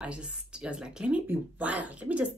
I just I was like, let me be wild. Let me just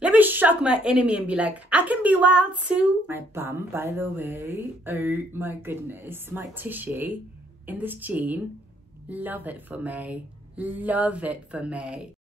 let me shock my enemy and be like, I can be wild too. My bum, by the way, oh my goodness, my tissue in this jean, love it for me. Love it for me.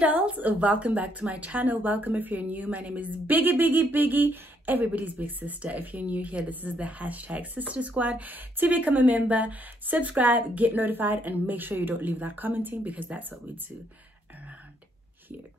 Dolls, welcome back to my channel. Welcome if you're new. My name is Biggie Biggie Biggie, everybody's big sister. If you're new here, this is the hashtag Sister Squad. To become a member, subscribe, get notified, and make sure you don't leave that commenting because that's what we do around here.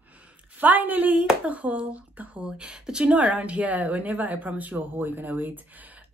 Finally, the haul, the haul. But you know around here, whenever I promise you a haul, you're gonna wait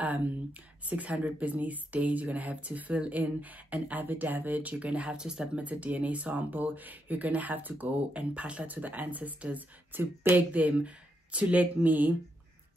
um 600 business days you're going to have to fill in an affidavit. You're going to have to submit a dna sample. You're going to have to go and phahla to the ancestors to beg them to let me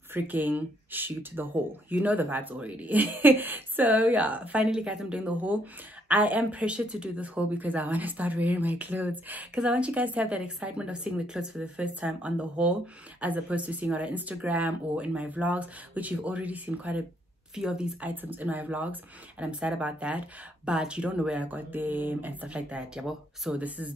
freaking shoot the haul you know the vibes already. So yeah finally guys i'm doing the haul I am pressured to do this haul because I want to start wearing my clothes. Because I want you guys to have that excitement of seeing the clothes for the first time on the haul as opposed to seeing on Instagram or in my vlogs which you've already seen quite a few of these items in my vlogs and I'm sad about that but you don't know where I got them and stuff like that yeah well so this is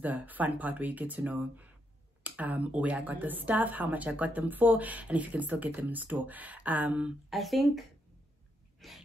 the fun part where you get to know um where I got the stuff how much I got them for and if you can still get them in store um I think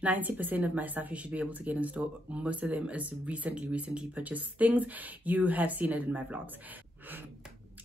90% of my stuff you should be able to get in store. Most of them is recently, recently purchased things. You have seen it in my vlogs.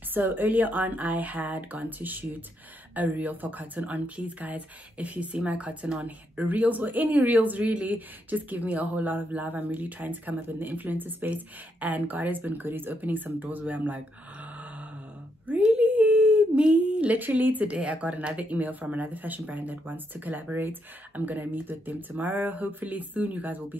So earlier on, I had gone to shoot a reel for cotton on. Please guys if you see my cotton on reels or any reels really just give me a whole lot of love. I'm really trying to come up in the influencer space and god has been good. He's opening some doors where i'm like really? Me? Literally today i got another email from another fashion brand that wants to collaborate. I'm gonna meet with them tomorrow. Hopefully soon you guys will be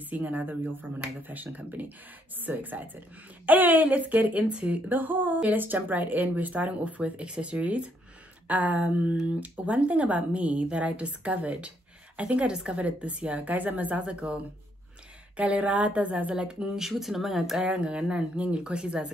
seeing another reel from another fashion company. So excited. Anyway let's get into the haul okay, let's jump right in. We're starting off with accessories um one thing about me that i discovered i think i discovered it this year guys i'm a zaza girl galerata zaza like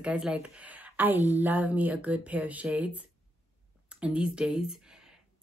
guys like I love me a good pair of shades. And these days,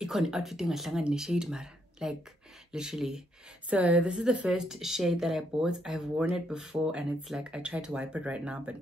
ikhona outfit engahlangani shade mara. Like literally. So this is the first shade that I bought. I've worn it before and it's like I tried to wipe it right now, but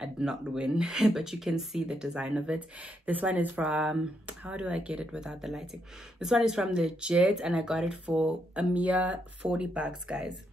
I did not win. but you can see the design of it. This one is from how do I get it without the lighting? This one is from the Jet and I got it for a mere 40 bucks, guys.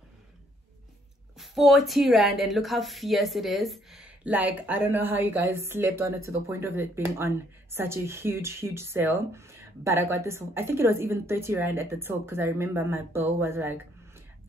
40 rand and look how fierce it is like i don't know how you guys slept on it to the point of it being on such a huge huge sale but i got this i think it was even 30 rand at the top because i remember my bill was like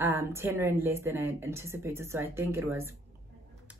um 10 rand less than i anticipated so i think it was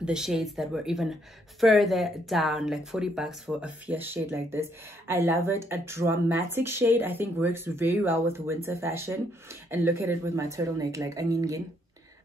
the shades that were even further down like 40 bucks for a fierce shade like this i love it a dramatic shade i think works very well with winter fashion and look at it with my turtleneck like angin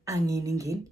angin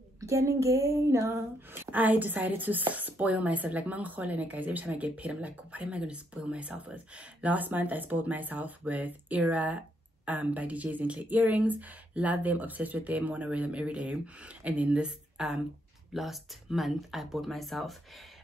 I decided to spoil myself. Like, guys, every time I get paid, I'm like, what am I going to spoil myself with? Last month, I spoiled myself with Era um, by DJ Zinhle earrings. Love them, obsessed with them, want to wear them every day. And then this um, last month, I bought myself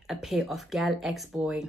a pair of Gal X Boy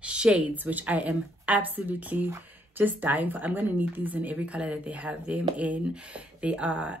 shades, which I am absolutely just dying for. I'm going to need these in every color that they have them in. They are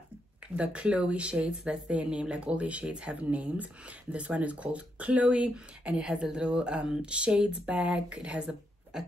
the chloe shades that's their name like all their shades have names. This one is called chloe and it has a little um shades bag it has a, a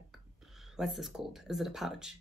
what's this called? Is it a pouch?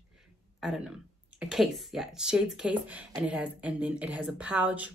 I don't know. A case yeah shades case and it has and then it has a pouch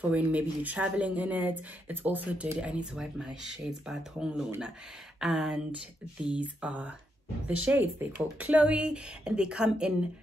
for when maybe you're traveling in it. It's also dirty. I need to wipe my shades by Thong Luna and these are the shades. They call chloe and they come in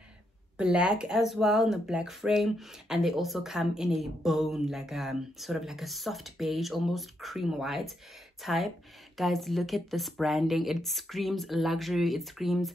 black as well in the black frame. And they also come in a bone like um sort of like a soft beige almost cream white type. Guys look at this branding. It screams luxury. It screams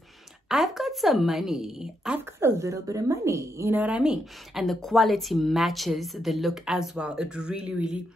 I've got some money. I've got a little bit of money. You know what I mean? And the quality matches the look as well. It really, really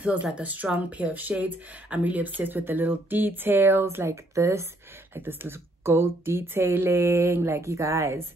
feels like a strong pair of shades. I'm really obsessed with the little details like this, like this little gold detailing. Like you guys,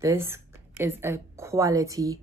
this is a quality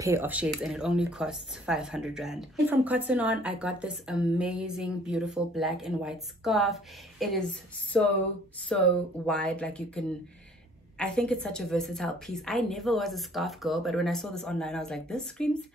pair of shades and it only costs 500 rand. And from cotton on i got this amazing beautiful black and white scarf. It is so so wide. Like you can i think it's such a versatile piece. I never was a scarf girl but when i saw this online i was like this screams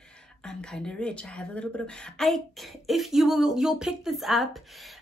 I'm kind of rich. I have a little bit of, I, if you will, you'll pick this up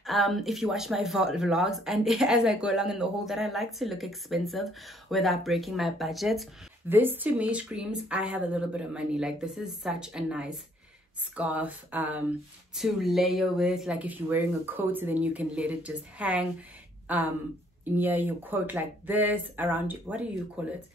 um, if you watch my vlogs. And as I go along in the haul that I like to look expensive without breaking my budget. This to me screams, I have a little bit of money. Like this is such a nice scarf um, to layer with. Like if you're wearing a coat, so then you can let it just hang um, near your coat like this around you. What do you call it?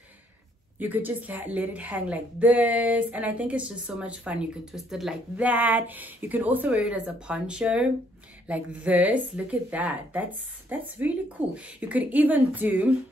You could just let it hang like this. And I think it's just so much fun. You can twist it like that. You can also wear it as a poncho like this. Look at that. That's, that's really cool. You could even do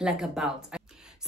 like a belt.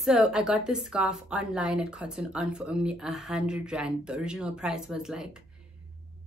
So I got this scarf online at Cotton On for only a hundred rand. The original price was like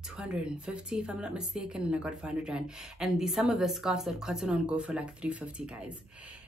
250 if I'm not mistaken and I got 400 rand. And the some of the scarves at Cotton On go for like 350 guys,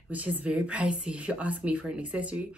which is very pricey if you ask me for an accessory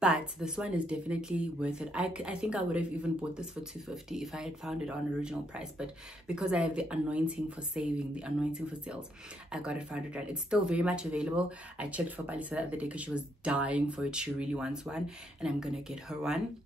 but this one is definitely worth it. I, I think i would have even bought this for 250 if i had found it on original price but because i have the anointing for saving the anointing for sales i got it for 100 rand it's still very much available. I checked for balisa the other day because she was dying for it. She really wants one and i'm gonna get her one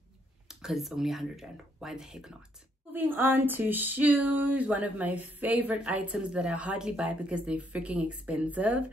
because it's only 100 rand. Why the heck not? Moving on to shoes, one of my favorite items that I hardly buy because they're freaking expensive.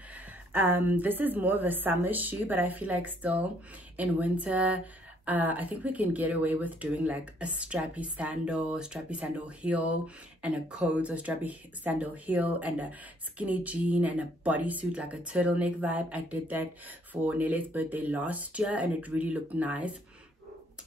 Um, this is more of a summer shoe, but I feel like still in winter uh, I think we can get away with doing like a strappy sandal, strappy sandal heel and a coat or strappy sandal heel and a skinny jean and a bodysuit like a turtleneck vibe. I did that for Nele's birthday last year and it really looked nice.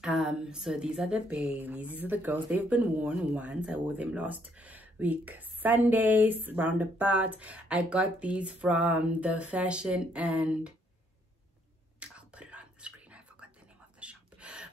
Um, so these are the babies. These are the girls. They've been worn once. I wore them last week Sundays roundabout. I got these from the fashion and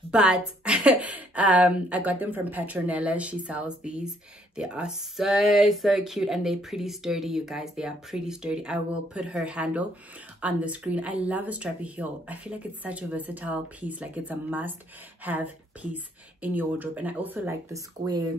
but um i got them from petronella. She sells these. They are so so cute and they're pretty sturdy you guys. They are pretty sturdy. I will put her handle on the screen. I love a strappy heel. I feel like it's such a versatile piece. Like it's a must have piece in your wardrobe. And i also like the square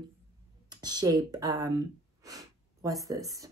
shape um what's this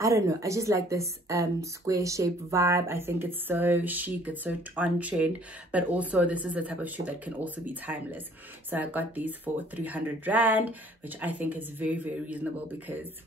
I don't know. I just like this um, square shape vibe. I think it's so chic. It's so on trend. But also this is the type of shoe that can also be timeless. So I got these for 300 Rand, which I think is very, very reasonable because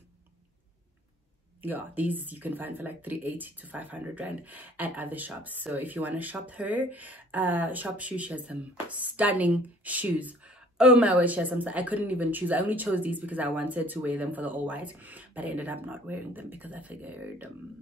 yeah, these you can find for like 380 to 500 Rand at other shops. So if you want to shop her, uh, shop shoes, she has some stunning shoes oh my word she has some i couldn't even choose. I only chose these because i wanted to wear them for the all white but i ended up not wearing them because i figured um,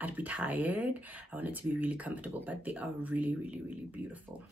i'd be tired. I wanted to be really comfortable but they are really really really beautiful.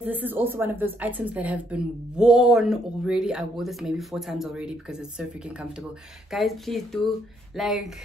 This is also one of those items that have been worn already. I wore this maybe four times already because it's so freaking comfortable. Guys please do like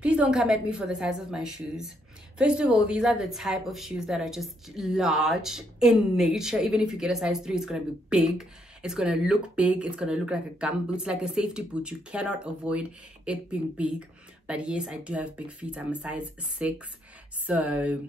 please don't come at me for the size of my shoes First of all, these are the type of shoes that are just large in nature. Even if you get a size 3, it's going to be big. It's going to look big. It's going to look like a gum boot. It's like a safety boot. You cannot avoid it being big. But yes, I do have big feet. I'm a size 6. So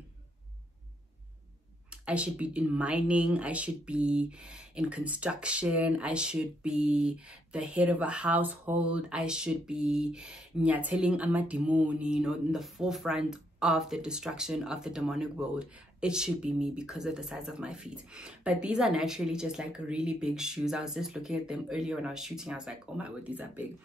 I should be in mining. I should be in construction. I should be the head of a household. I should be nyateling amadimoni, you know, in the forefront of the destruction of the demonic world it should be me because of the size of my feet but these are naturally just like really big shoes i was just looking at them earlier when i was shooting i was like oh my word these are big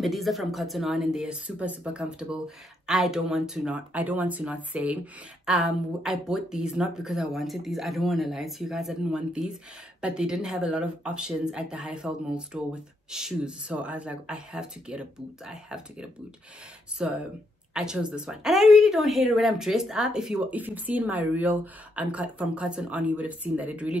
but these are from cotton on and they are super super comfortable. I don't want to not i don't want to not say um i bought these not because i wanted these. I don't want to lie to you guys i didn't want these. But they didn't have a lot of options at the highveld mall store with shoes. So i was like i have to get a boot. I have to get a boot. So I chose this one. And I really don't hate it when I'm dressed up. If you if you've seen my reel on from cotton on you would have seen that it really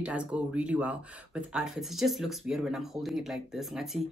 does go really well with outfits. It just looks weird when I'm holding it like this ngathi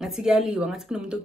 ngathi kuyaliwa ngathi kunomuntu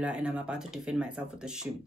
la and I'm about to defend myself with the shoe.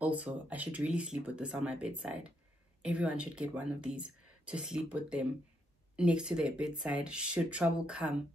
Also I should really sleep with this on my bedside. Everyone should get one of these to sleep with them next to their bedside. Should trouble come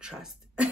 trust.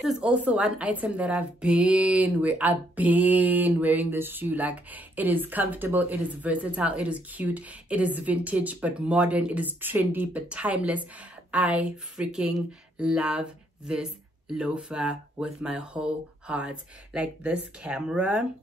This is also one item that I've been where I've been wearing this shoe. Like it is comfortable it is versatile it is cute it is vintage but modern it is trendy but timeless I freaking love this loafer with my whole heart. Like this camera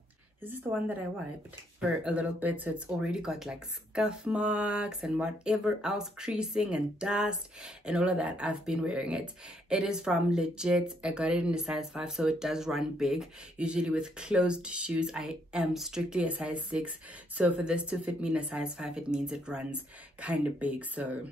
this is the one that I wiped? For a little bit so it's already got like scuff marks and whatever else creasing and dust and all of that. I've been wearing it. It is from legit. I got it in a size 5 so it does run big. Usually with closed shoes I am strictly a size 6 so for this to fit me in a size 5 it means it runs kind of big. So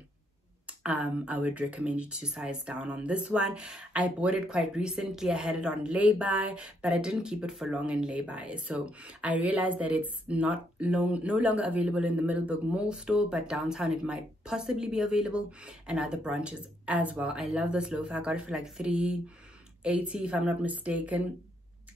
um, I would recommend you to size down on this one. I bought it quite recently. I had it on lay-by, but I didn't keep it for long in lay-by. So I realized that it's not long, no longer available in the Middelburg Mall store, but downtown it might possibly be available and other branches as well. I love this loafer. I got it for like 380 if I'm not mistaken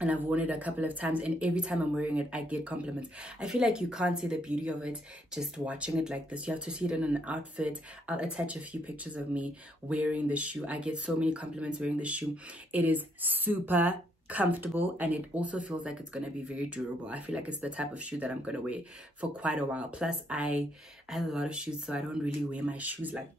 and I've worn it a couple of times and every time I'm wearing it I get compliments. I feel like you can't see the beauty of it just watching it like this. You have to see it in an outfit. I'll attach a few pictures of me wearing the shoe. I get so many compliments wearing the shoe. It is super comfortable and it also feels like it's going to be very durable. I feel like it's the type of shoe that I'm going to wear for quite a while. Plus I I have a lot of shoes so I don't really wear my shoes like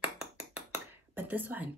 but this one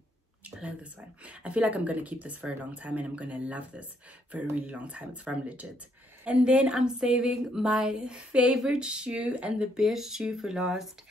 I love this one. I feel like I'm going to keep this for a long time and I'm going to love this for a really long time. It's from Legit. And then I'm saving my favorite shoe and the best shoe for last.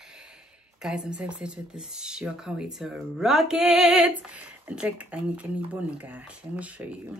Guys, I'm so obsessed with this shoe. I can't wait to rock it. And like, let me show you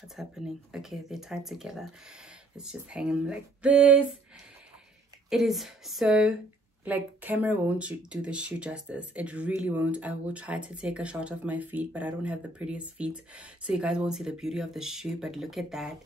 what's happening. Okay, they're tied together. It's just hanging like this. It is so like camera won't do the shoe justice. It really won't. I will try to take a shot of my feet but i don't have the prettiest feet. So you guys won't see the beauty of the shoe but look at that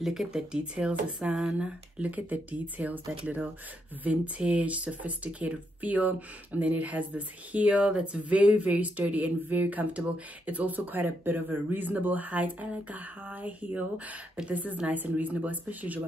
look at the details asana look at the details that little vintage sophisticated feel and then it has this heel that's very very sturdy and very comfortable it's also quite a bit of a reasonable height i like a high heel but this is nice and reasonable especially so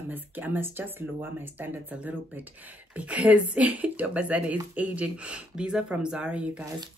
i must i must just lower my standards a little bit because Dobazana is aging. These are from Zara, you guys.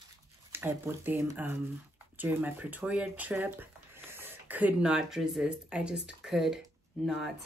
I bought them um, during my Pretoria trip. Could not resist. I just could not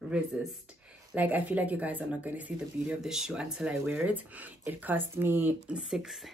resist. Like, I feel like you guys are not going to see the beauty of this shoe until I wear it. It cost me six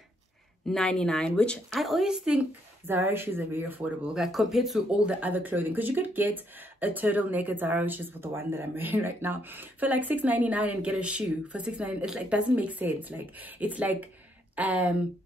ninety nine, which I always think Zara shoes are very affordable like compared to all the other clothing because you could get a turtleneck at Zara which is the one that I'm wearing right now for like six ninety nine and get a shoe for six ninety. it's like doesn't make sense like it's like um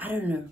I don't know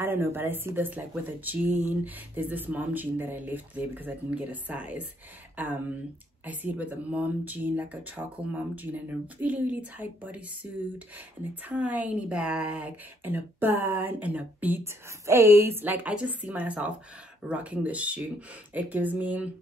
I don't know, but I see this like with a jean. There's this mom jean that I left there because I didn't get a size. Um, I see it with a mom jean, like a charcoal mom jean and a really, really tight bodysuit and a tiny bag and a bun and a beat face. Like I just see myself rocking this shoe. It gives me,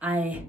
I,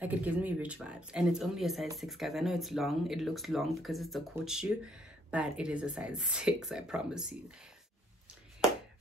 like it gives me rich vibes and it's only a size six guys. I know it's long. It looks long because it's a court shoe, but it is a size six, I promise you.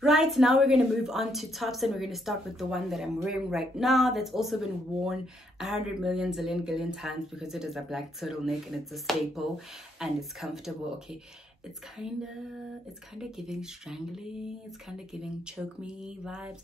Right, now we're going to move on to tops and we're going to start with the one that I'm wearing right now that's also been worn 100 million zillion gillion times because it is a black turtleneck and it's a staple and it's comfortable. Okay, it's kind of it's kind of giving strangling it's kind of giving choke me vibes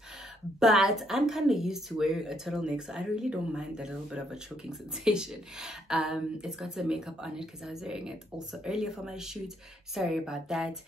but i'm kind of used to wearing a turtleneck so i really don't mind that little bit of a choking sensation. Um it's got some makeup on it because i was wearing it also earlier for my shoot. Sorry about that.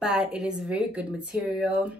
But it is very good material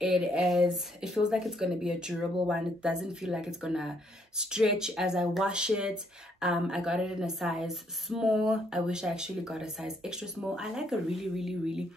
it is it feels like it's going to be a durable one it doesn't feel like it's gonna stretch as i wash it. Um i got it in a size small. I wish i actually got a size extra small. I like a really really really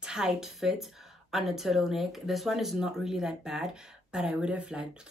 tight fit on a turtleneck. This one is not really that bad but i would have liked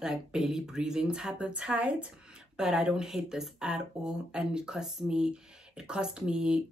like barely breathing type of tight. But i don't hate this at all. And it cost me it cost me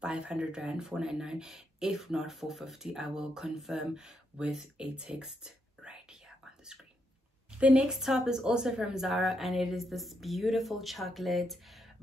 500 rand 499 if not 450 i will confirm with a text right here on the screen. The next top is also from zara and it is this beautiful chocolate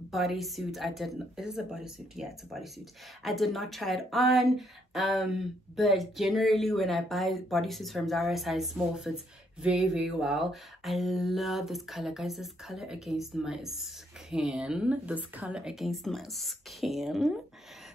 bodysuit. I didn't is a bodysuit. Yeah it's a bodysuit. I did not try it on um but generally when i buy bodysuits from zara size small fits very very well. I love this color. Guys this color against my skin this color against my skin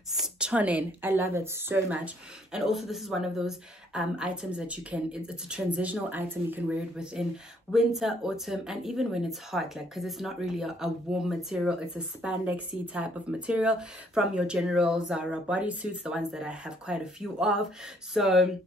stunning. I love it so much. And also this is one of those um, items that you can it's, it's, a transitional item you can wear it within winter autumn and even when it's hot like because it's not really a, a, warm material. It's a spandexy type of material from your general zara bodysuits the ones that i have quite a few of. So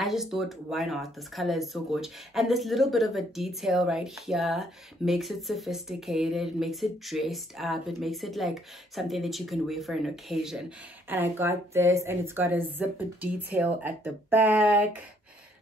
I just thought, why not? This color is so gorgeous. And this little bit of a detail right here makes it sophisticated, makes it dressed up. It makes it like something that you can wear for an occasion. And I got this and it's got a zipper detail at the back.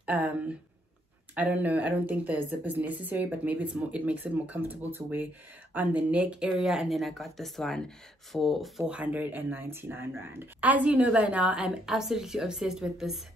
Um, I don't know. I don't think the zip is necessary, but maybe it's more, it makes it more comfortable to wear on the neck area. And then I got this one for 499 Rand. As you know by now, I'm absolutely obsessed with this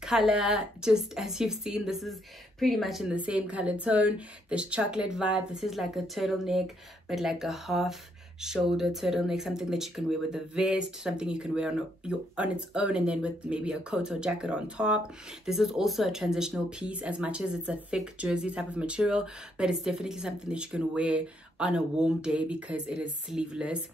color just as you've seen this is pretty much in the same color tone. This chocolate vibe this is like a turtleneck but like a half shoulder turtleneck something that you can wear with a vest something you can wear on your on its own and then with maybe a coat or jacket on top. This is also a transitional piece as much as it's a thick jersey type of material but it's definitely something that you can wear on a warm day because it is sleeveless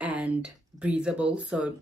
and breathable. So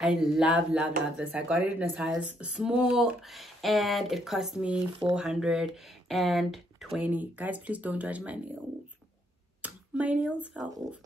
I love, love, love this. I got it in a size small and it cost me 420. Guys, please don't judge my nails. My nails fell off.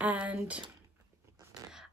And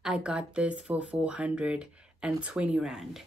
I got this for 420 Rand.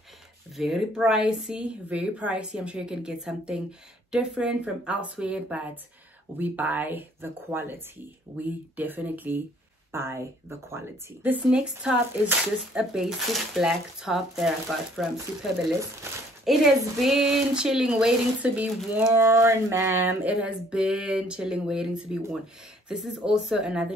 Very pricey, very pricey. I'm sure you can get something different from elsewhere, but we buy the quality. We definitely by the quality. This next top is just a basic black top that I got from Superbalist. It has been chilling, waiting to be worn, ma'am. It has been chilling, waiting to be worn. This is also another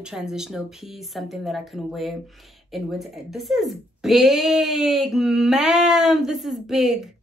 transitional piece, something that I can wear in winter. This is big, ma'am. This is big.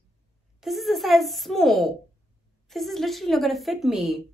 This is a size small. This is literally not going to fit me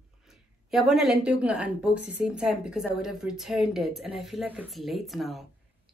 yabona le nto yokunga-unbox the same time because i would have returned it and i feel like it's late now.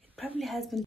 It probably has been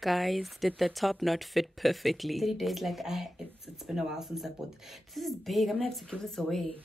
guys did the top not fit perfectly? 30 days like I, it's, it's been a while since i bought this this is big i'm gonna have to give this away.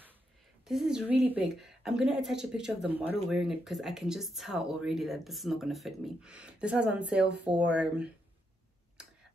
This is really big. I'm gonna attach a picture of the model wearing it because i can just tell already that this is not gonna fit me. This was on sale for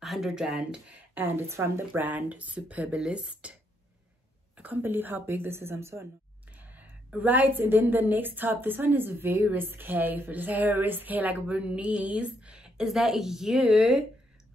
100 rand and it's from the brand superbalist. I can't believe how big this is i'm so annoyed right and then the next top this one is very risque very risque like bernice is that you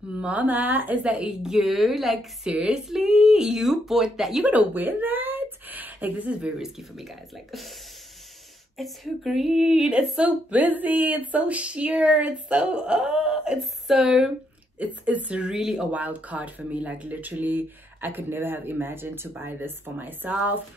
mama is that you like seriously? You bought that you gonna wear that? Like this is very risky for me guys like it's so green it's so busy it's so sheer it's so oh it's so it's it's really a wild card for me like literally i could never have imagined to buy this for myself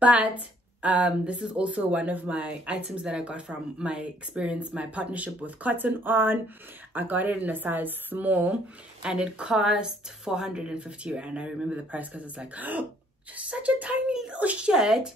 but um, this is also one of my items that I got from my experience, my partnership with Cotton On. I got it in a size small and it cost 450 Rand. I remember the price because it's like, just such a tiny little shirt.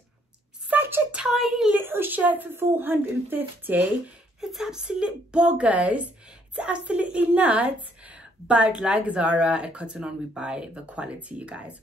Such a tiny little shirt for 450. It's absolute boggers. It's absolutely nuts. But like Zara at Cotton On, we buy the quality, you guys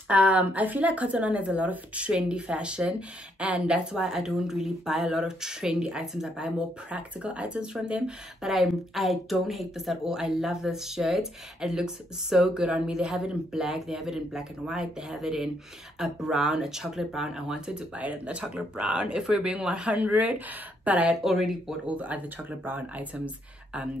um i feel like cotton on has a lot of trendy fashion and that's why i don't really buy a lot of trendy items. I buy more practical items from them but i i don't hate this at all. I love this shirt. It looks so good on me. They have it in black they have it in black and white they have it in a brown a chocolate brown. I wanted to buy it in the chocolate brown if we're being 100 but i had already bought all the other chocolate brown items um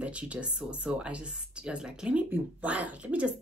that you just saw. So i just I was like let me be wild. Let me just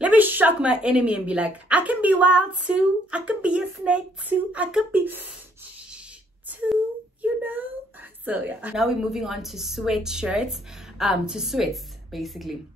let me shock my enemy and be like, I can be wild too. I can be a snake too. I could be too, you know? So yeah. Now we're moving on to sweatshirts, um, to sweats basically.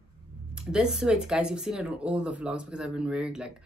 This sweat, guys, you've seen it on all the vlogs because I've been wearing like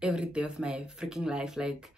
every day of my freaking life. Like,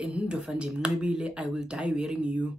I will die wearing you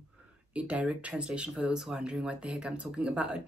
a direct translation for those who are wondering what the heck I'm talking about.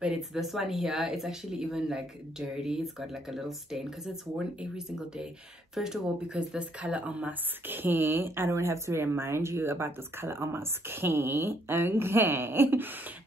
But it's this one here. It's actually even like dirty. It's got like a little stain because it's worn every single day. First of all, because this color on my skin, I don't have to remind you about this color on my skin. Okay.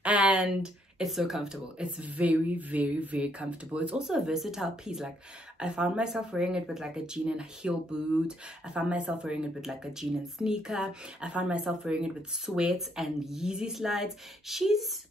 And it's so comfortable. It's very, very, very comfortable. It's also a versatile piece. Like I found myself wearing it with like a jean and heel boot. I found myself wearing it with like a jean and sneaker. I found myself wearing it with sweats and Yeezy slides. She's,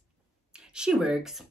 she works.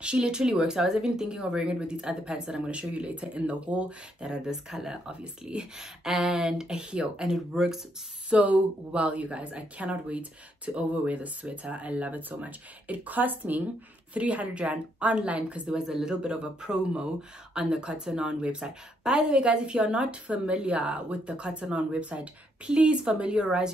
She literally works. I was even thinking of wearing it with these other pants that i'm going to show you later in the haul that are this color obviously. And a heel. And it works so well you guys. I cannot wait to overwear the sweater. I love it so much. It cost me 300 rand online because there was a little bit of a promo on the cotton on website. By the way guys if you're not familiar with the cotton on website please familiarize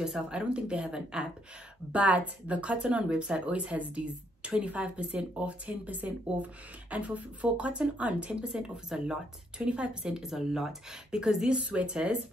yourself. I don't think they have an app but the cotton on website always has these 25% off 10% off. And for for cotton on 10% off is a lot. 25% is a lot because these sweaters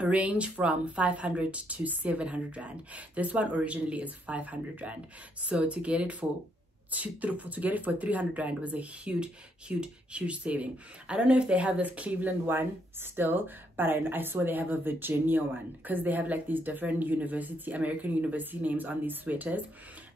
range from 500 to 700 rand. This one originally is 500 rand. So to get it for to, to get it for 300 rand was a huge huge huge saving i don't know if they have this cleveland one still but i, I saw they have a virginia one because they have like these different university american university names on these sweaters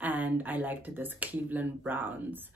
and I liked this Cleveland Browns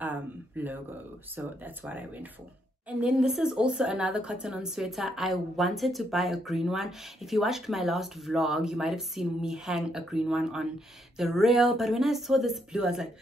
um, logo. So that's what I went for. And then this is also another cotton on sweater. I wanted to buy a green one. If you watched my last vlog, you might have seen me hang a green one on the rail. But when I saw this blue, I was like,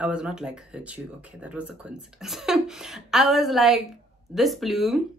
I was not like, you. Okay, that was a coincidence. I was like, this blue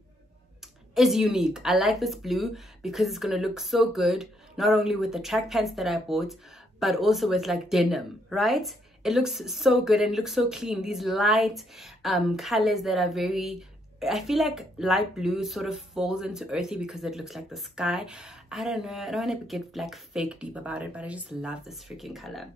is unique. I like this blue because it's going to look so good, not only with the track pants that I bought, but also with like denim, right? It looks so good and looks so clean. These light um, colors that are very, I feel like light blue sort of falls into earthy because it looks like the sky. I don't know. I don't want to get like fake deep about it, but I just love this freaking color.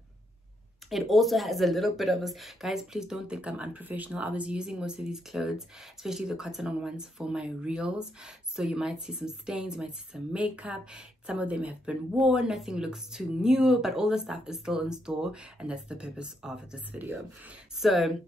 It also has a little bit of a guys please don't think i'm unprofessional. I was using most of these clothes especially the cotton on ones for my reels. So you might see some stains you might see some makeup. Some of them have been worn nothing looks too new but all the stuff is still in store and that's the purpose of this video. So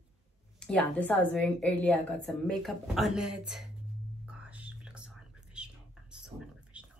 yeah this i was wearing earlier. I got some makeup on it. Gosh it looks so unprofessional. I'm so unprofessional.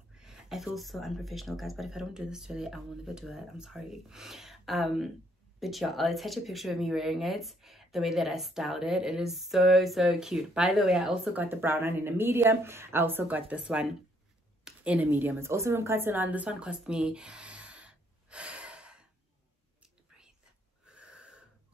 I feel so unprofessional guys but if i don't do this today i will never do it. I'm sorry. Um but yeah i'll attach a picture of me wearing it the way that i styled it. It is so so cute. By the way i also got the brown one in a medium. I also got this one in a medium. It's also from cotton on this one cost me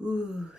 Ooh,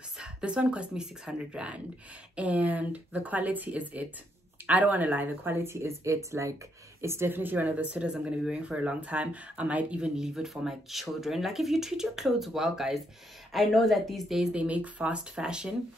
this one cost me 600 rand and the quality is it. I don't want to lie the quality is it like it's definitely one of those sweaters i'm going to be wearing for a long time. I might even leave it for my children. Like if you treat your clothes well guys i know that these days they make fast fashion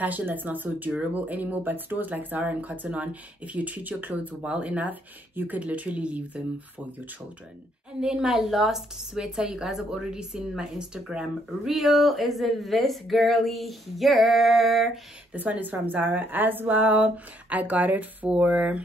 fashion that's not so durable anymore but stores like zara and cotton on if you treat your clothes well enough you could literally leave them for your children. And then my last sweater you guys have already seen my instagram reel is this girly here. This one is from zara as well. I got it for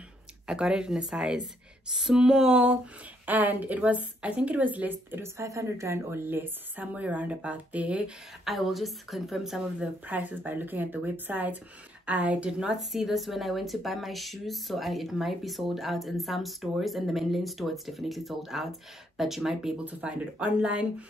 I got it in a size small and it was i think it was less it was 500 rand or less somewhere around about there. I will just confirm some of the prices by looking at the website. I did not see this when i went to buy my shoes so I, it might be sold out in some stores. In the mainland store it's definitely sold out but you might be able to find it online.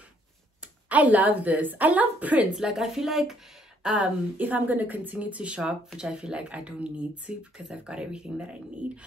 I love this. I love prints. Like i feel like um if i'm to continue to shop which i feel like i don't need to because i've got everything that i need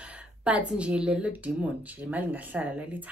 but nje lelo demon nje malingahlala lalithi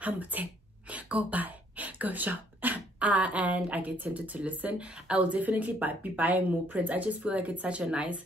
hamba uthenga go buy go shop. Uh, and i get tempted to listen. I will definitely buy, be buying more prints. I just feel like it's such a nice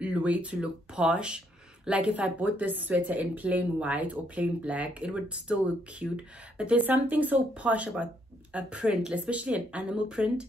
way to look posh. Like if i bought this sweater in plain white or plain black it would still look cute. But there's something so posh about a print especially an animal print.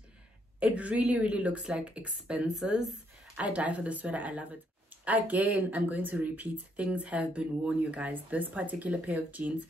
It really really looks like expenses. I die for the sweater. I love it again i'm going to repeat things have been worn you guys. This particular pair of jeans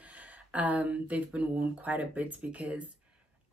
um they've been worn quite a bit because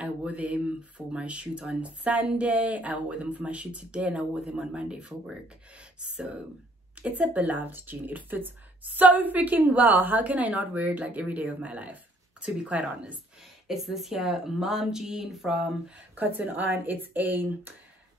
i wore them for my shoot on sunday i wore them for my shoot today and i wore them on monday for work. So it's a beloved jean. It fits so freaking well. How can i not wear it like every day of my life? To be quite honest. It's this here mom jean from Cotton On. It's a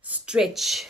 stretch.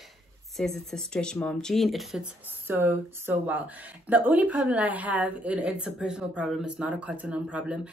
Says it's a stretch mom jean. It fits so, so well. The only problem I have, and it's a personal problem. It's not a Cotton On problem.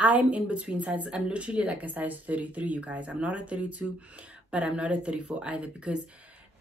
I'm in between sizes. I'm literally like a size 33, you guys. I'm not a 32, but I'm not a 34 either because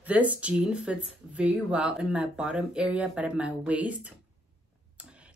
this jean fits very well in my bottom area, but at my waist,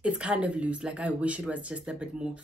it's kind of loose. Like I wish it was just a bit more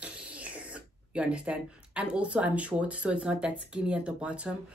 you understand and also i'm short so it's not that skinny at the bottom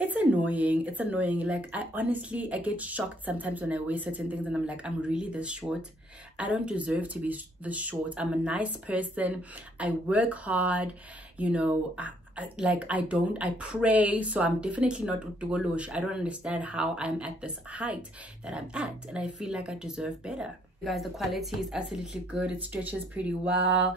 it's annoying. It's annoying. Like i honestly i get shocked sometimes when i wear certain things and i'm like i'm really this short. I don't deserve to be this short. I'm a nice person. I work hard. You know I, I, like i don't i pray. So i'm definitely not utugolosh i don't understand how i'm at this height that i'm at and i feel like i deserve better. You guys the quality is absolutely good. It stretches pretty well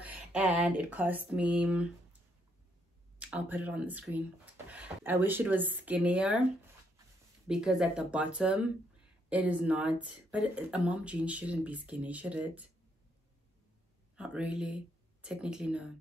and it cost me i'll put it on the screen I wish it was skinnier because at the bottom it is not but a mom jean shouldn't be skinny should it? Not really. Technically no.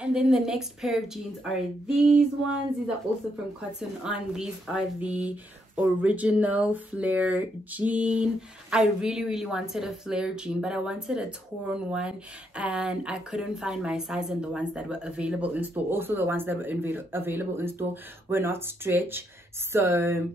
And then the next pair of jeans are these ones. These are also from cotton on. These are the original flare jean i really really wanted a flare jean but i wanted a torn one and i couldn't find my size in the ones that were available in store also the ones that were available in store were not stretch so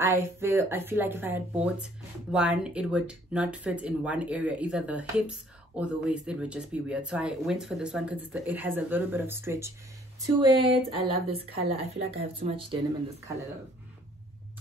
i feel i feel like if i had bought one it would not fit in one area either the hips or the waist it would just be weird. So i went for this one because it has a little bit of stretch to it. I love this color. I feel like i have too much denim in this color though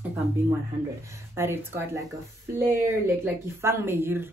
if i'm being 100 but it's got like a flare like like ifang me here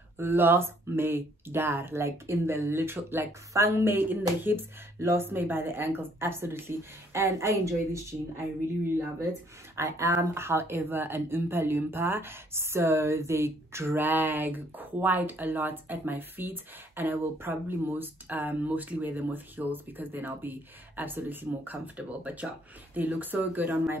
lost me dar like in the literal like fang me in the hips lost me by the ankles absolutely. And i enjoy this jean i really really love it. I am however an oompa loompa so they drag quite a lot at my feet and i will probably most um mostly wear them with heels because then i'll be absolutely more comfortable. But yeah they look so good on my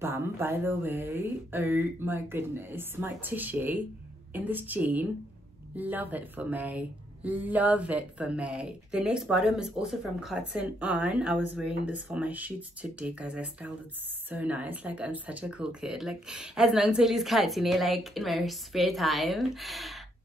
bum by the way. Oh my goodness. My tissue in this jean love it for me love it for me the next bottom is also from cotton on. I was wearing this for my shoots today guys. I styled it so nice. Like i'm such a cool kid. Like as Nangtoli's cat you know like in my spare time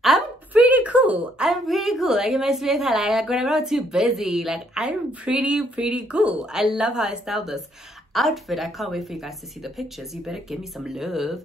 i'm pretty cool. I'm pretty cool. Like in my spare time like when i'm not too busy like i'm pretty pretty cool. I love how i styled this outfit. I can't wait for you guys to see the pictures. You better give me some love.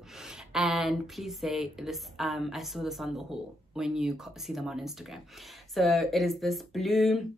And please say this um i saw this on the haul when you see them on instagram. So it is this blue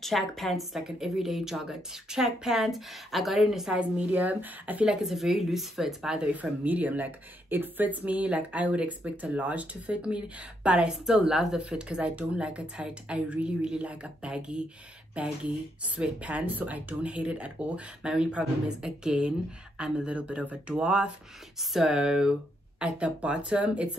track pants. Like an everyday jogger track pant. I got it in a size medium. I feel like it's a very loose fit by the way from medium. Like it fits me. Like i would expect a large to fit me but i still love the fit because i don't like a tight i really really like a baggy baggy sweatpants so i don't hate it at all. My only problem is again i'm a little bit of a dwarf so at the bottom it's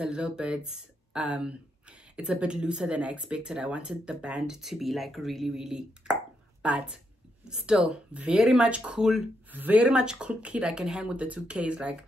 a little bit um it's a bit looser than i expected. I wanted the band to be like really really but still very much cool very much cool kid. I can hang with the 2ks like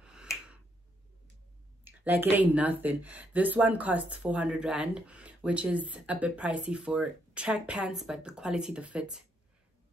like it ain't nothing. This one costs 400 rand which is a bit pricey for track pants but the quality the fit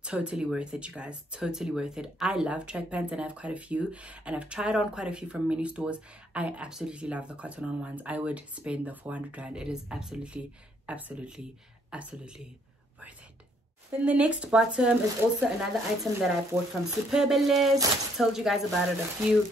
totally worth it you guys. Totally worth it. I love track pants and i have quite a few and i've tried on quite a few from many stores. I absolutely love the cotton on ones. I would spend the 400 rand. It is absolutely absolutely absolutely worth it. Then the next bottom is also another item that i bought from superbalist told you guys about it a few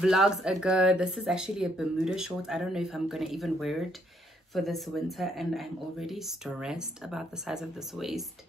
vlogs ago. This is actually a bermuda short. I don't know if i'm gonna even wear it for this winter and I'm already stressed about the size of this waist.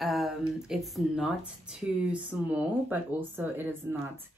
Um, it's not too small, but also it is not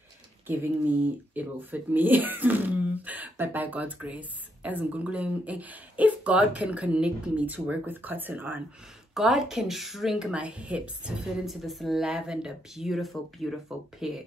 giving me it will fit me. But by god's grace as in if god can connect me to work with cotton on god can shrink my hips to fit into this lavender beautiful beautiful pair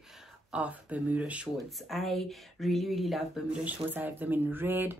of bermuda shorts. I really really love bermuda shorts. I have them in red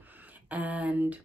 and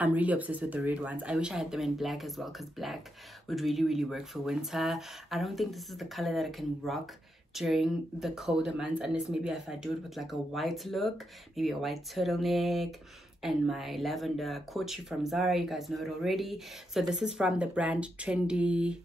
I'm really obsessed with the red ones. I wish I had them in black as well because black would really, really work for winter. I don't think this is the color that I can rock during the colder months unless maybe if I do it with like a white look, maybe a white turtleneck and my lavender coachy from Zara. You guys know it already. So this is from the brand Trendy,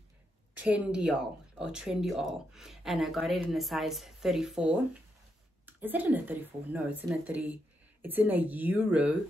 Trendy All or Trendy All. And I got it in a size 34. Is it in a 34? No, it's in a 30. It's in a Euro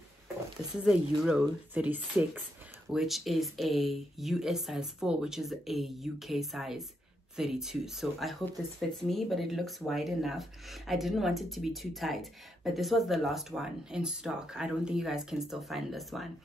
this is a euro 36 which is a us size 4 which is a uk size 32 so i hope this fits me but it looks wide enough. I didn't want it to be too tight but this was the last one in stock. I don't think you guys can still find this one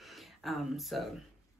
um so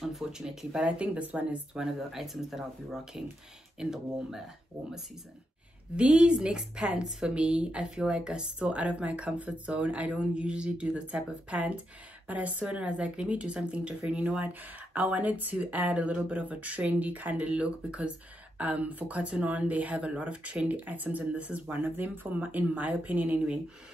unfortunately. But i think this one is one of the items that i'll be rocking in the warmer warmer season. These next pants for me i feel like are still out of my comfort zone. I don't usually do this type of pant but i saw it and i was like let me do something different you know what? I wanted to add a little bit of a trendy kind of look because um, for cotton on they have a lot of trendy items and this is one of them for my, in my opinion anyway.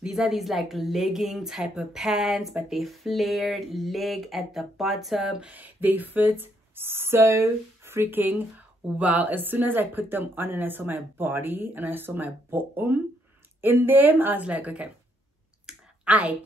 These are these like legging type of pants but they flared leg at the bottom. They fit so freaking well. As soon as i put them on and i saw my body and i saw my bottom in them i was like okay. I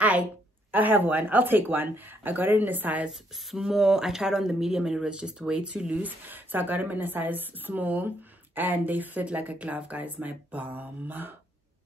i i have one. I'll take one. I got it in a size small. I tried on the medium and it was just way too loose. So i got them in a size small and they fit like a glove guys. My bum.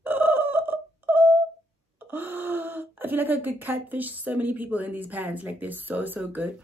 I feel like I could catfish so many people in these pants. Like they're so, so good.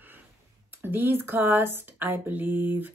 These cost, I believe,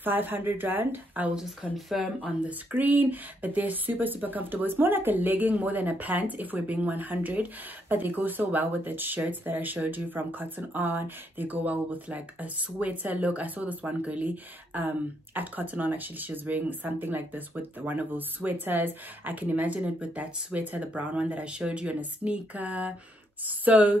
500 rand i will just confirm on the screen but they're super super comfortable. It's more like a legging more than a pant if we're being 100 but they go so well with the shirts that i showed you from cotton on. They go well with like a sweater look. I saw this one girly um at cotton on actually she was wearing something like this with one of those sweaters. I can imagine it with that sweater the brown one that i showed you and a sneaker. So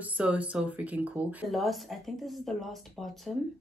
so so freaking cool. The last i think this is the last bottom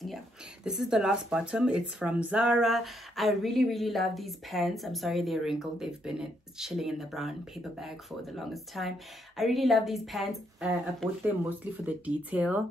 yeah. This is the last bottom. It's from zara. I really really love these pants. I'm sorry they're wrinkled. They've been chilling in the brown paper bag for the longest time. I really love these pants. Uh, i bought them mostly for the detail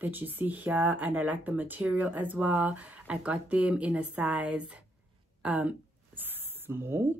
that you see here and i like the material as well. I got them in a size um small?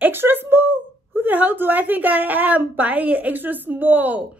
Extra small? Who the hell do i think i am buying extra small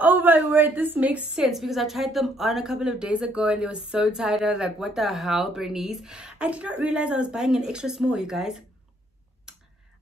oh my word this makes sense because i tried them on a couple of days ago and they were so tight i was like what the hell bernice? I did not realize i was buying an extra small you guys.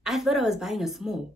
I thought i was buying a small.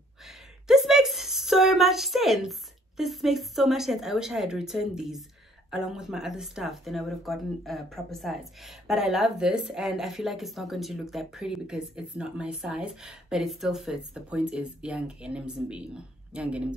This makes so much sense. This makes so much sense. I wish i had returned these along with my other stuff. Then i would have gotten a proper size. But i love this and i feel like it's not going to look that pretty because it's not my size but it still fits. The point is young and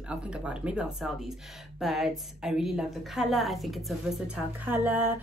i'll think about it. Maybe i'll sell these. But i really love the color. I think it's a versatile color.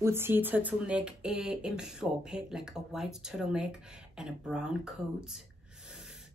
Uti turtleneck emhlophe like a white turtleneck and a brown coat.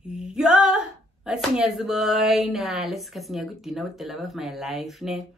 Yeah let's ngiyazibona. Good ngiyakudina with the love of my life ne?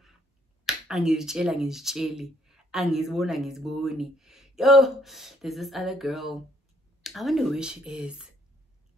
Angizitshela ngizitsheli. Angizibona ngiziboni yo! There's this other girl. I wonder where she is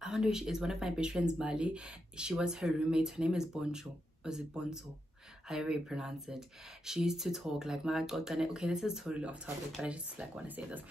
I wonder if she is one of my best friends, Mali. She was her roommate. Her name is Boncho. Was it Bonzo? However you pronounce it. She used to talk like my okay, this is totally off topic, but I just like want to say this.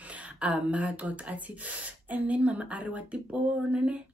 Um and then Mama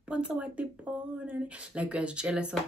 watipona like was jealous of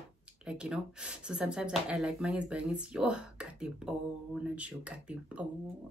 like you know so sometimes i, I like mine is bang it's yo katipon and show katipon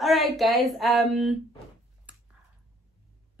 all right guys um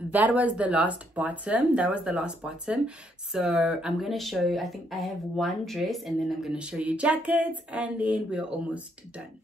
that was the last bottom. That was the last bottom. So i'm gonna show you i think i have one dress and then i'm gonna show you jackets and then we're almost done.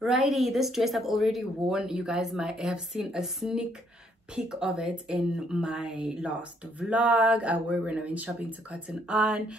Righty this dress i've already worn. You guys might have seen a sneak peek of it in my last vlog. I wore when i went shopping to cotton on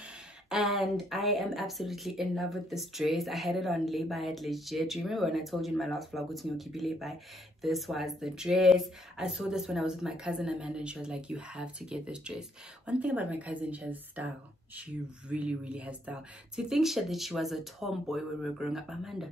and i am absolutely in love with this dress. I had it on lay-by at legit do you remember when i told you in my last vlog with keep lay-by this was the dress. I saw this when i was with my cousin amanda and she was like you have to get this dress. One thing about my cousin she has style. She really really has style. To think she, that she was a tomboy when we were growing up amanda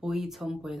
boy tomboy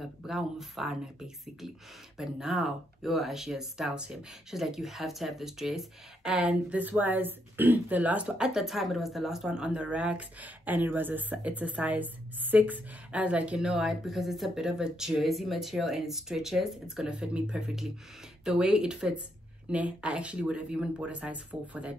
fan basically. But now yo she has styles him she's like you have to have this dress. And this was the last one. At the time it was the last one on the racks and it was a it's a size six. And i was like you know what? Because it's a bit of a jersey material and it stretches it's gonna fit me perfectly. The way it fits nah i actually would have even bought a size four for that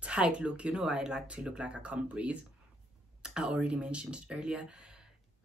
tight look. You know i like to look like i can't breathe. I already mentioned it earlier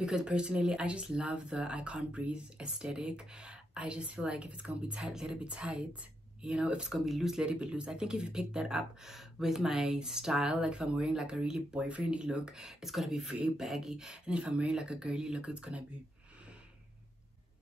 because personally i just love the i can't breathe aesthetic. I just feel like if it's gonna be tight let it be tight. You know if it's gonna be loose let it be loose. I think if you pick that up with my style like if i'm wearing like a really boyfriendy look it's gonna be very baggy. And if i'm wearing like a girly look it's gonna be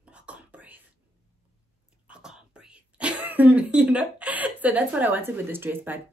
i can't breathe. I can't breathe. You know? So that's what i wanted with this dress but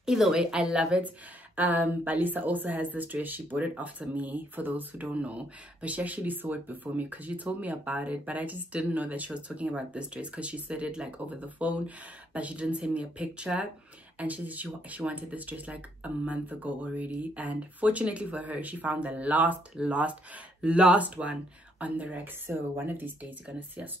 either way i love it um balisa also has this dress. She bought it after me for those who don't know. But she actually saw it before me because she told me about it but i just didn't know that she was talking about this dress because she said it like over the phone but she didn't send me a picture. And she said she, she wanted this dress like a month ago already. And fortunately for her she found the last last last one on the rack. So one of these days you're gonna see us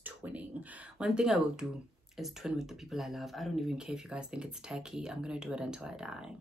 twinning. One thing i will do is twin with the people i love. I don't even care if you guys think it's tacky. I'm gonna do it until i die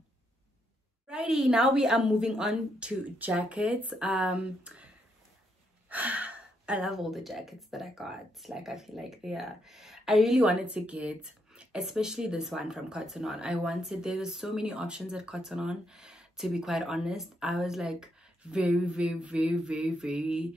righty now we are moving on to jackets um i love all the jackets that i got like i feel like they are i really wanted to get especially this one from Cotton On. I wanted, there was so many options at Cotton On, to be quite honest. I was like very, very, very, very, very,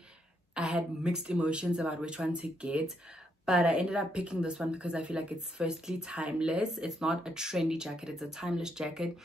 I had mixed emotions about which one to get. But I ended up picking this one because I feel like it's firstly timeless. It's not a trendy jacket, it's a timeless jacket.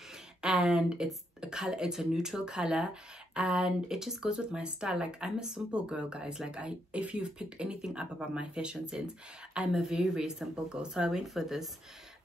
And it's a color, it's a neutral color and it just goes with my style. Like i'm a simple girl guys. Like i if you've picked anything up about my fashion sense i'm a very very simple girl. So i went for this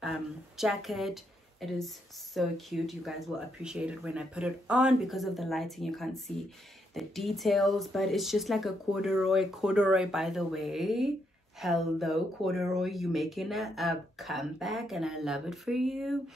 um jacket. It is so cute. You guys will appreciate it when i put it on because of the lighting. You can't see the details but it's just like a corduroy corduroy by the way. Hello corduroy. You making a, a comeback and i love it for you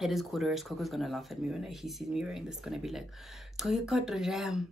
it is corduroy coco's gonna laugh at me when he sees me wearing this. Gonna be like you got jam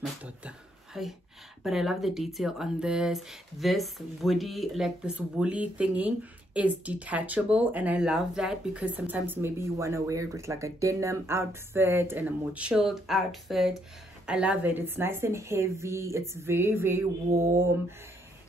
my daughter. Hi but i love the detail on this. This woody like this woolly thingy is detachable and i love that because sometimes maybe you want to wear it with like a denim outfit and a more chilled outfit. I love it. It's nice and heavy. It's very very warm.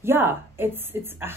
Yeah it's it's uh,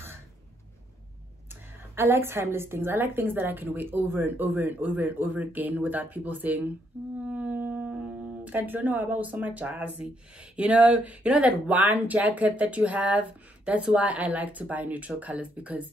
I like timeless things. I like things that I can wear over and over and over and over again without people saying, mm, I don't know about so much jazzy. you know, you know that one jacket that you have. That's why I like to buy neutral colors because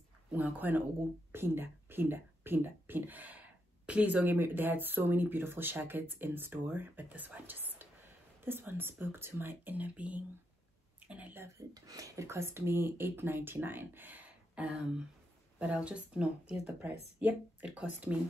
pinda, pinda, pinda, pinda. Please don't get me. They had so many beautiful jackets in store, but this one just, this one spoke to my inner being, and I love it. It cost me eight ninety nine. Um, but I'll just no here's the price. Yep it cost me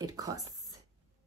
it costs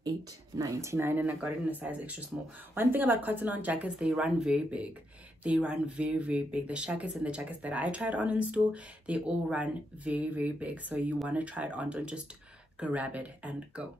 8.99 and I got it in a size extra small. One thing about cotton on jackets they run very big. They run very very big. The jackets and the jackets that I tried on in store they all run very very big. So you want to try it on don't just grab it and go.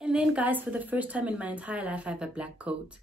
And then guys for the first time in my entire life I have a black coat.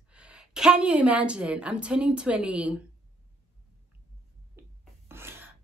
Can you imagine? I'm turning 20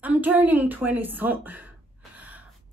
I'm turning 20 so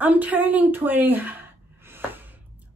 I'm turning 20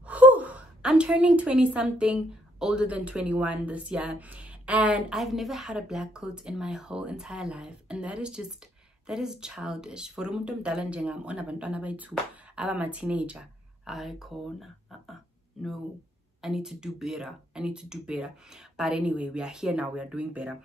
whew, I'm turning 20 something older than 21 this year and I've never had a black coat in my whole entire life and that is just that is childish for umuntu omdala njengami onabantwana abayi-two abama-teenager hayi khona uh-uh. no I need to do better. I need to do better. But anyway, we are here now. We are doing better.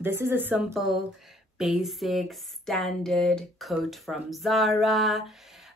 This is a simple basic standard coat from Zara.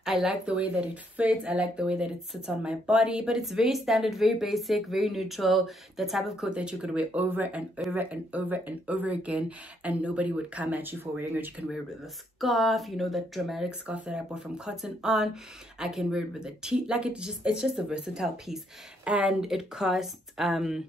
I like the way that it fits. I like the way that it sits on my body. But it's very standard, very basic, very neutral. The type of coat that you could wear over and over and over and over again. And nobody would come at you for wearing it. You can wear it with a scarf. You know, that dramatic scarf that I bought from Cotton On. I can wear it with a tee. Like, it's just, it's just a versatile piece. And it costs... um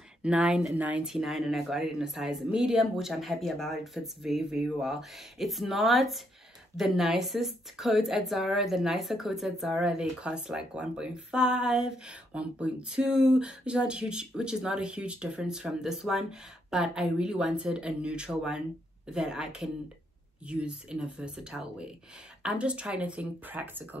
9.99 and i got it in a size medium which i'm happy about it fits very very well it's not the nicest coats at Zara, the nicer coats at Zara, they cost like 1.5, 1.2, which is not huge, which is not a huge difference from this one. But I really wanted a neutral one that I can use in a versatile way. I'm just trying to think practical.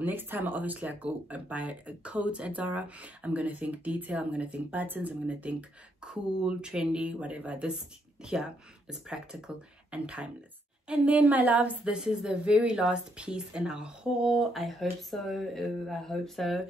Next time, obviously, I go and buy a coat at Zara. I'm going to think detail. I'm going to think buttons. I'm going to think cool, trendy, whatever. This here is practical and timeless. And then, my loves, this is the very last piece in our haul. I hope so. I hope so.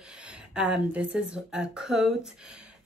Um, this is a coat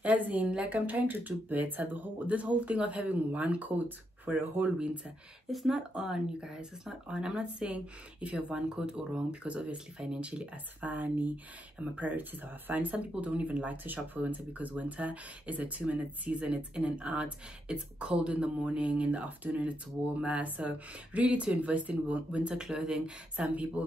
as in like i'm trying to do better the whole this whole thing of having one coat for a whole winter. It's not on you guys. It's not on. I'm not saying if you have one coat or wrong because obviously financially as funny and my priorities are fine some people don't even like to shop for winter because winter is a two minute season. It's in and out. It's cold in the morning in the afternoon it's warmer. So really to invest in winter clothing some people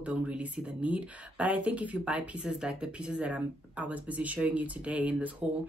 don't really see the need. But i think if you buy pieces like the pieces that i'm i was busy showing you today in this haul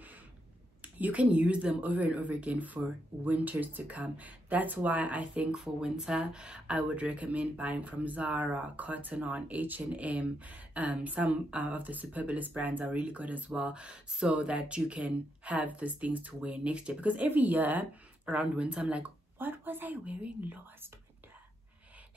you can use them over and over again for winters to come. That's why i think for winter i would recommend buying from zara cotton on h&m um, some uh, of the superbalist brands are really good as well so that you can have these things to wear next year. Because every year around winter i'm like what was i wearing last winter?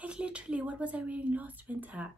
Like literally what was i wearing last winter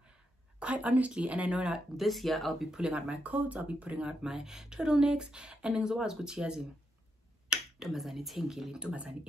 quite honestly and i know that this year i'll be pulling out my coats i'll be putting out my turtlenecks and ngizokwazi ukuthi yazi intombazane ithengile intombazane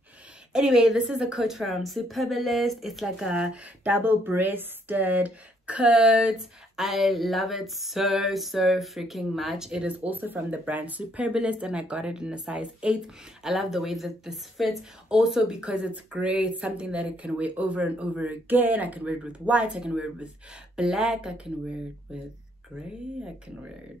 anyway this is a coat from superbalist. It's like a double breasted coat i love it so so freaking much. It is also from the brand superbalist and i got it in a size 8 i love the way that this fits. Also because it's gray it's something that i can wear over and over again. I can wear it with white i can wear it with black i can wear it with gray i can wear it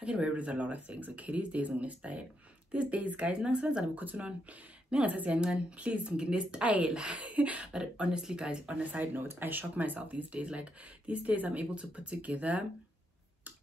i can wear it with a lot of things. Okay these days i'm gonna style these days guys please style but honestly guys on a side note i shock myself these days. Like these days i'm able to put together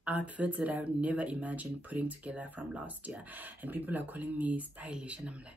outfits that i would never imagine putting together from last year. And people are calling me stylish and i'm like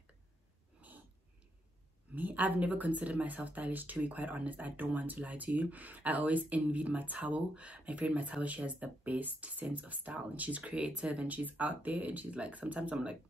me? Me? I've never considered myself stylish to be quite honest. I don't want to lie to you. I always envied Matao. my friend Matao, she has the best sense of style and she's creative and she's out there and she's like sometimes i'm like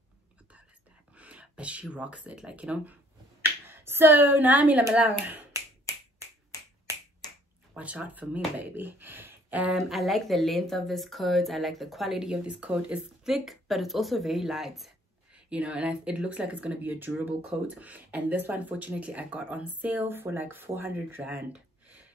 but she rocks it like you know? So Naomi lamalanga watch out for me baby. Um i like the length of this coat. I like the quality of this coat. It's thick but it's also very light you know and I, it looks like it's going to be a durable coat. And this one fortunately i got on sale for like 400 rand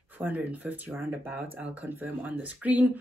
450 roundabout i'll confirm on the screen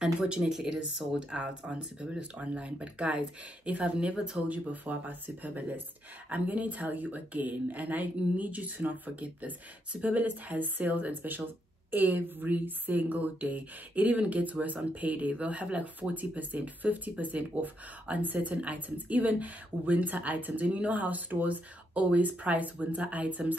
unfortunately it is sold out on superbalist online. But guys if i've never told you before about superbalist i'm going to tell you again and i need you to not forget this. Superbalist has sales and specials every single day. It even gets worse on payday. They'll have like 40 percent 50 percent off on certain items even winter items. And you know how stores always price winter items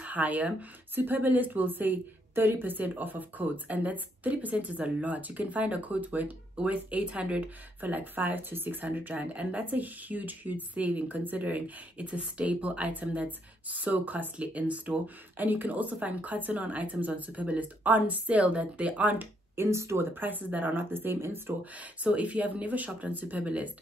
higher? Superbalist will say 30% off of coats and that's 30% is a lot. You can find a coat worth worth 800 for like 5 to 600 rand and that's a huge huge saving considering it's a staple item that's so costly in store. And you can also find cotton on items on superbalist on sale that they aren't in store. The prices that are not the same in store. So if you have never shopped on superbalist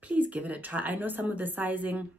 please give it a try. I know some of the sizing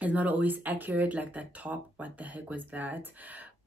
is not always accurate like that top what the heck was that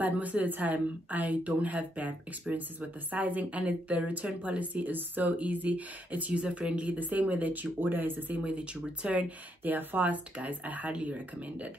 but most of the time i don't have bad experiences with the sizing and it, the return policy is so easy. It's user friendly the same way that you order is the same way that you return. They are fast guys. I highly recommend it.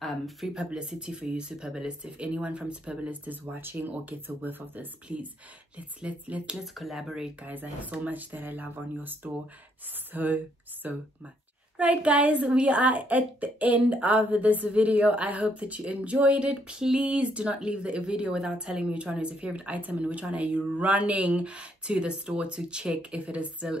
Um, free publicity for you superbalist if anyone from superbalist is watching or gets a whiff of this please let's let's let's let's collaborate guys. I have so much that i love on your store. So so much right guys we are at the end of this video. I hope that you enjoyed it. Please do not leave the video without telling me which one is your favorite item and which one are you running to the store to check if it is still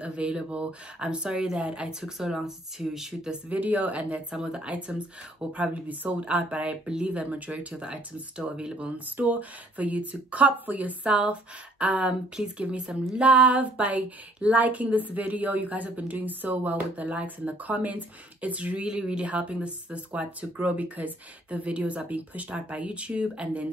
available. I'm sorry that i took so long to shoot this video and that some of the items will probably be sold out but i believe that majority of the items still available in store for you to cop for yourself. Um please give me some love by liking this video. You guys have been doing so well with the likes and the comments it's really really helping this the squad to grow because the videos are being pushed out by youtube and then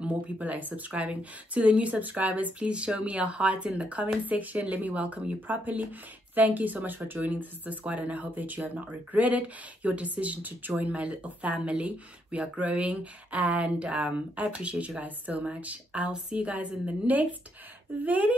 more people are subscribing to the new subscribers please show me a heart in the comment section let me welcome you properly Thank you so much for joining the Squad and I hope that you have not regretted your decision to join my little family. We are growing and um, I appreciate you guys so much. I'll see you guys in the next video.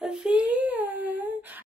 Video.